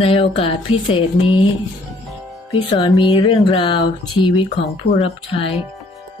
ในโอกาสพิเศษนี้ พี่สอนมีเรื่องราวชีวิตของผู้รับใช้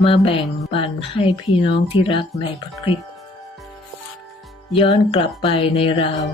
มาแบ่งปันให้พี่น้องที่รักในพระคริสต์ย้อนกลับไปในราว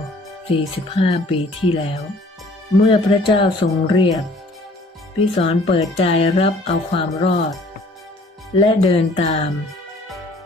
45 ปีที่แล้ว เมื่อพระเจ้าทรงเรียก พี่สอนเปิดใจรับเอาความรอด และเดินตาม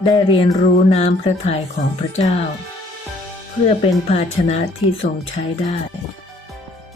ได้เรียนรู้น้ำพระทัยของพระเจ้า เพื่อเป็นภาชนะที่ทรงใช้ได้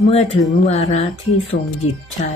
เมื่อถึงวาระที่ทรงหยิบใช้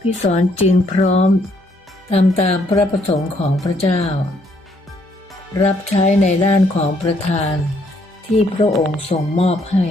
พี่สอนจึงพร้อมทำตามพระประสงค์ของพระเจ้า รับใช้ในด้านของประธานที่พระองค์ทรงมอบให้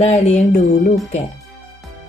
ได้เลี้ยงดูลูกแกะ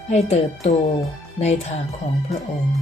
ให้เติบโตในทางของพระองค์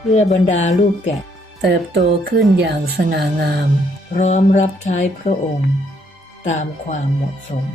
เพื่อบรรดาลูกแกะเติบโตขึ้นอย่างสง่างาม พร้อมรับใช้พระองค์ ตามความเหมาะสม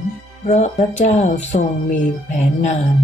เพราะพระเจ้าทรงมีแผนงาน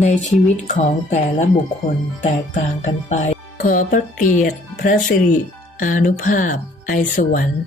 ในชีวิตของแต่ละบุคคลแตกต่างกันไป ขอพระเกียรติพระสิริอานุภาพ ไอสวรรค์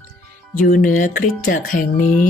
อยู่เหนือคริสตจักรแห่งนี้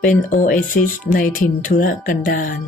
เป็นโอเอซิสในถิ่นทุรกันดาร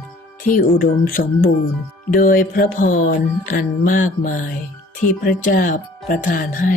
ที่อุดมสมบูรณ์ โดยพระพรอันมากมายที่พระเจ้าประทานให้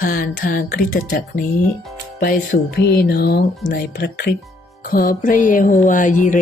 ผ่านทางคริสตจักรนี้ ไปสู่พี่น้องในพระคริสต์ ขอพระเยโฮวายิเร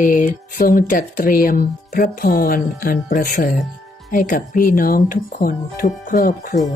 ทรงจัดเตรียมพระพรอันประเสริฐ ให้กับพี่น้องทุกคนทุกครอบครัว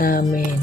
อาเมน